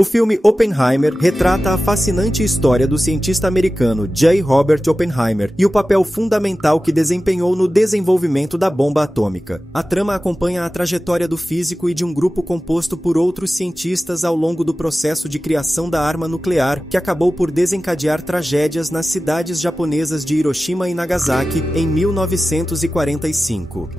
O filme Oppenheimer retrata a fascinante história do cientista americano J. Robert Oppenheimer e o papel fundamental que desempenhou no desenvolvimento da bomba atômica. A trama acompanha a trajetória do físico e de um grupo composto por outros cientistas ao longo do processo de criação da arma nuclear, que acabou por desencadear tragédias nas cidades japonesas de Hiroshima e Nagasaki em 1945.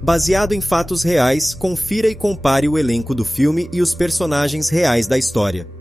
Baseado em fatos reais, confira e compare o elenco do filme e os personagens reais da história.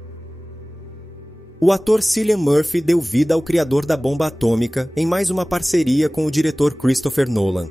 O ator Cillian Murphy deu vida ao criador da bomba atômica em mais uma parceria com o diretor Christopher Nolan.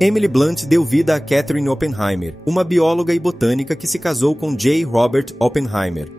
Emily Blunt deu vida a Catherine Oppenheimer, uma bióloga e botânica que se casou com J. Robert Oppenheimer,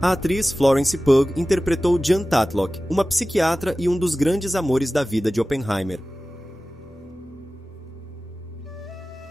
A atriz Florence Pugh interpretou Jan Tatlock, uma psiquiatra e um dos grandes amores da vida de Oppenheimer.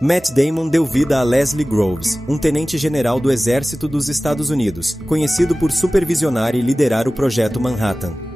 Matt Damon deu vida a Leslie Groves, um tenente-general do Exército dos Estados Unidos, conhecido por supervisionar e liderar o Projeto Manhattan.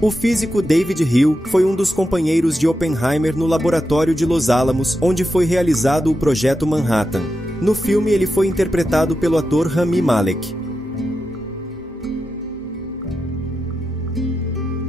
O físico David Hill foi um dos companheiros de Oppenheimer no laboratório de Los Alamos, onde foi realizado o projeto Manhattan. No filme, ele foi interpretado pelo ator Rami Malek.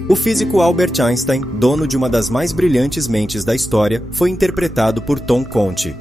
O físico Albert Einstein, dono de uma das mais brilhantes mentes da história, foi interpretado por Tom Conte.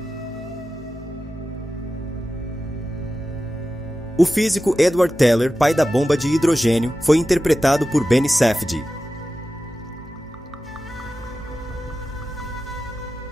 O físico Edward Teller, pai da bomba de hidrogênio, foi interpretado por Benny Safdie.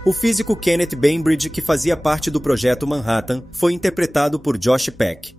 O físico Kenneth Bainbridge, que fazia parte do projeto Manhattan, foi interpretado por Josh Peck.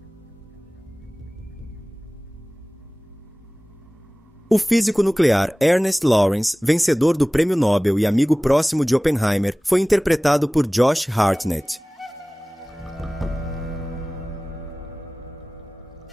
O físico nuclear Ernest Lawrence, vencedor do Prêmio Nobel e amigo próximo de Oppenheimer, foi interpretado por Josh Hartnett.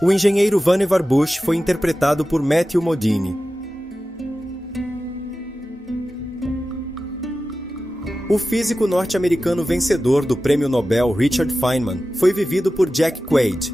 O engenheiro Vannevar Bush foi interpretado por Matthew Modine. O físico norte-americano vencedor do Prêmio Nobel Richard Feynman foi vivido por Jack Quaid.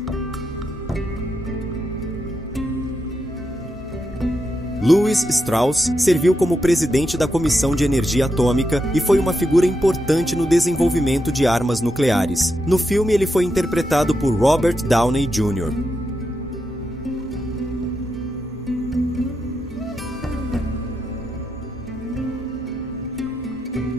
Louis Strauss serviu como presidente da Comissão de Energia Atômica e foi uma figura importante no desenvolvimento de armas nucleares. No filme, ele foi interpretado por Robert Downey Jr.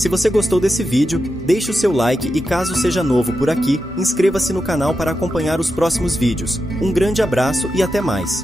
Se você gostou desse vídeo, deixe o seu like e caso seja novo por aqui, inscreva-se no canal para acompanhar os próximos vídeos. Um grande abraço e até mais!